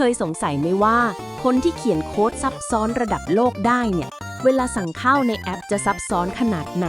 คยสงสัยไหมว่า คนที่เขียนโค้ดซับซ้อนระดับโลกได้เนี่ย เวลาสั่งข้าวในแอปจะซับซ้อนขนาดไหน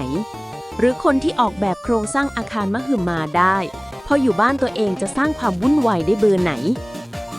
หรือคนที่ออกแบบโครงสร้างอาคารมหึมาได้ พออยู่บ้านตัวเองจะสร้างความวุ่นวายได้เบอร์ไหน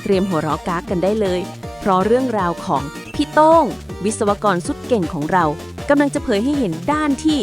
เตรียมหัวเราะกากกันได้เลย เพราะเรื่องราวของพี่โต้ง วิศวกรสุดเก่งของเรากำลังจะเผยให้เห็นด้านที่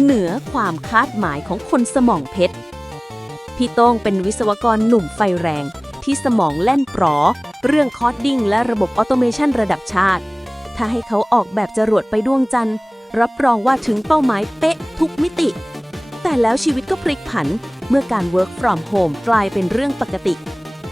เหนือความคาดหมายของคนสมองเพชรพี่โต้งเป็นวิศวกรหนุ่มไฟแรง ที่สมองแล่นปลอเรื่องคอดดิ้งและระบบออโตเมชันระดับชาติ ถ้าให้เขาออกแบบจรวดไปดวงจันทร์ รับรองว่าถึงเป้าหมายเป๊ะทุกมิติ แต่แล้วชีวิตก็พลิกผัน เมื่อการ work from home กลายเป็นเรื่องปกติ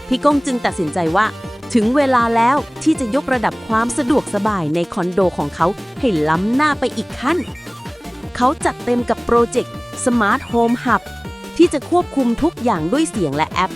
พี่ก้งจึงตัดสินใจว่า ถึงเวลาแล้วที่จะยกระดับความสะดวกสบายในคอนโดของเขาให้ล้ำหน้าไปอีกขั้น เขาจัดเต็มกับโปรเจกต์ Smart Home Hub ที่จะควบคุมทุกอย่างด้วยเสียงและแอป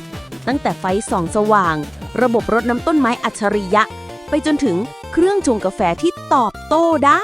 ตั้งแต่ไฟส่องสว่าง ระบบรดน้ำต้นไม้อัจฉริยะ ไปจนถึงเครื่องชงกาแฟที่ตอบโต้ได้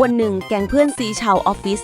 วันหนึ่งแกงเพื่อนซีชาวออฟฟิศ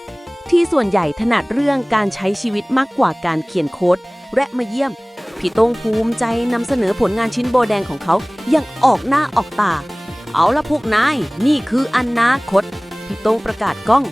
ที่ส่วนใหญ่ถนัดเรื่องการใช้ชีวิตมากกว่าการเขียนโค้ดและมาเยี่ยม พี่ต้งภูมิใจนำเสนอผลงานชิ้นโบแดงของเขาอย่างออกหน้าออกตา เอาละพวกนาย นี่คืออันนาคต พี่ต้งประกาศกล้อง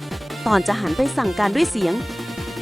ตอนจะหันไปสั่งการด้วยเสียง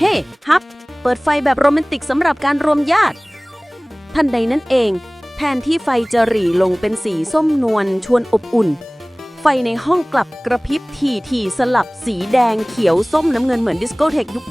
เฮ้ ฮับ เปิดไฟแบบโรแมนติกสำหรับการรวมญาติ ทันใดนั้นเอง แทนที่ไฟจะหรี่ลงเป็นสีส้มนวลชวนอบอุ่น ไฟในห้องกลับกระพริบทีทีๆสลับสีแดงเขียวส้มน้ำเงินเหมือนดิสโกเทคยุค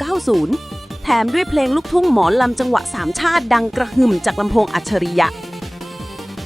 90 แถมด้วยเพลงลูกทุ่งหมอลำจังหวะสามชาติดังกระหึ่มจากลำโพงอัจฉริยะ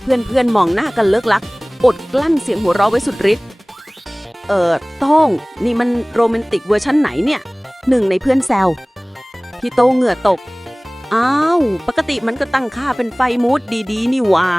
เพื่อนๆมองหน้ากันเลิกลัก อดกลั้นเสียงหัวเราะไว้สุดฤทธิ์เออโต้งนี่มันโรแมนติกเวอร์ชั่นไหนเนี่ยหนึ่งในเพื่อนแซวพี่โต้งเหงื่อตก อ้าว ปกติมันก็ตั้งค่าเป็นไฟมูดดีๆ นี่ว่า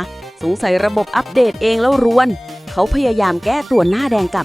สงสัยระบบอัปเดตเองแล้วรวน เขาพยายามแก้ตัวหน้าแดงก่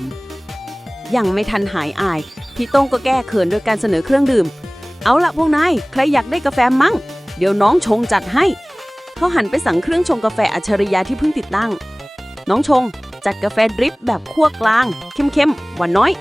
ำยังไม่ทันหายอาย พี่โต้งก็แก้เขินโดยการเสนอเครื่องดื่ม เอาละพวกนาย ใครอยากได้กาแฟมั่ง เดี๋ยวน้องชงจัดให้ เขาหันไปสั่งเครื่องชงกาแฟอัจฉริยะที่เพิ่งติดตั้ง น้องชง จัดกาแฟดริปแบบคั่วกลาง เข้มๆหวานน้อย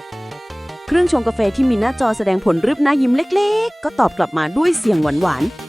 เครื่องชงกาแฟที่มีหน้าจอแสดงผลรึบหน้ายิ้มเล็ก ๆ ก็ตอบกลับมาด้วยเสียงหวานๆ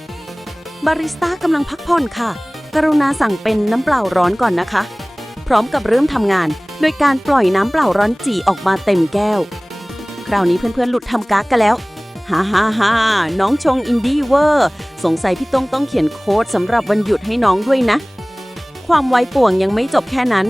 บาริสต้ากำลังพักผ่อนค่ะ กรุณาสั่งเป็นน้ำเปล่าร้อนก่อนนะคะ พร้อมกับเริ่มทำงาน โดยการปล่อยน้ำเปล่าร้อนจี่ออกมาเต็มแก้ว คราวนี้เพื่อนๆ หลุดทำกากกันแล้วฮ่าฮ่าฮ่าน้องชงอินดี้เวอร์ สงสัยพี่ต้องต้องเขียนโค้ดสำหรับวันหยุดให้น้องด้วยนะ ความไวป่วงยังไม่จบแค่นั้น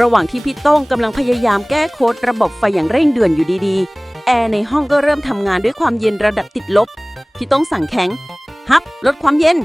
ระหว่างที่พี่ต้องกำลังพยายามแก้โค้ดระบบไฟอย่างเร่งด่วนอยู่ดีๆ แอร์ในห้องก็เริ่มทำงานด้วยความเย็นระดับติดลบ พี่ต้องสั่งแข็ง ฮับลดความเย็น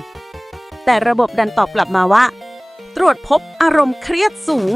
แต่ระบบดันตอบกลับมาว่า ตรวจพบอารมณ์เครียดสูง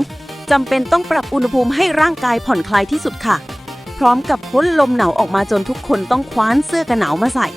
จำเป็นต้องปรับอุณหภูมิให้ร่างกายผ่อนคลายที่สุดค่ะ พร้อมกับพ่นลมหนาวออกมาจนทุกคนต้องคว้านเสื้อกันหนาวมาใส่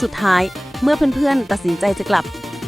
สุดท้ายเมื่อเพื่อนๆ ตัดสินใจจะกลับ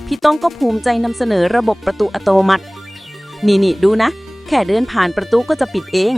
พี่ต้องก็ภูมิใจนำเสนอระบบประตูอัตโนมัติ นี่นี่ดูนะ แค่เดินผ่านประตูก็จะปิดเอง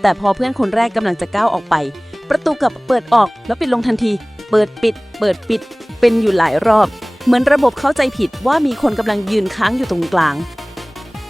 แต่พอเพื่อนคนแรกกำลังจะก้าวออกไป ประตูกลับเปิดออกแล้วปิดลงทันที เปิดปิด เปิดปิด เป็นอยู่หลายรอบ เหมือนระบบเข้าใจผิดว่ามีคนกำลังยืนค้างอยู่ตรงกลาง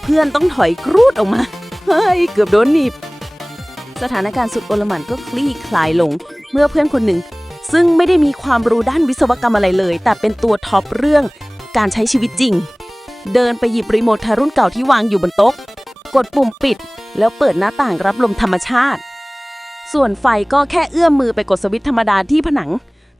เพื่อนต้องถอยกรูดออกมา เฮ้ย เกือบโดนหนีบ สถานการณ์สุดโอลหม่านก็คลี่คลายลง เมื่อเพื่อนคนหนึ่ง ซึ่งไม่ได้มีความรู้ด้านวิศวกรรมอะไรเลย แต่เป็นตัวท็อปเรื่องการใช้ชีวิตจริง เดินไปหยิบรีโมททารุ่นเก่าที่วางอยู่บนโต๊ะกดปุ่มปิด แล้วเปิดหน้าต่างรับลมธรรมชาติ ส่วนไฟก็แค่เอื้อมมือไปกดสวิตช์ธรรมดาที่ผนัง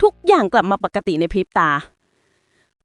ทุกอย่างกลับมาปกติในพริบตา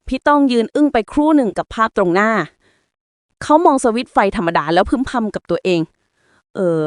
พี่ต้องยืนอึ้งไปครู่หนึ่งกับภาพตรงหน้า เขามองสวิตไฟธรรมดาแล้วพึมพำกับตัวเอง เออ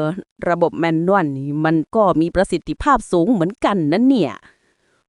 ระบบแมนนวลนี่มันก็มีประสิทธิภาพสูงเหมือนกันนั่นเนี่ย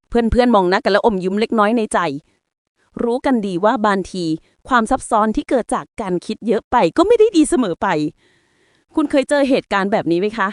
เพื่อนๆมองหน้ากันแล้วอมยิ้มเล็กน้อยในใจ รู้กันดีว่าบางที ความซับซ้อนที่เกิดจากการคิดเยอะไปก็ไม่ได้ดีเสมอไป คุณเคยเจอเหตุการณ์แบบนี้ไหมคะ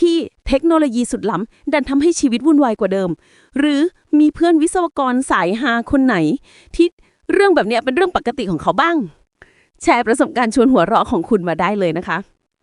ที่เทคโนโลยีสุดล้ำดันทำให้ชีวิตวุ่นวายกว่าเดิม หรือมีเพื่อนวิศวกรสายฮาคนไหน ที่เรื่องแบบนี้เป็นเรื่องปกติของเขาบ้าง แชร์ประสบการณ์ชวนหัวเราะของคุณมาได้เลยนะคะ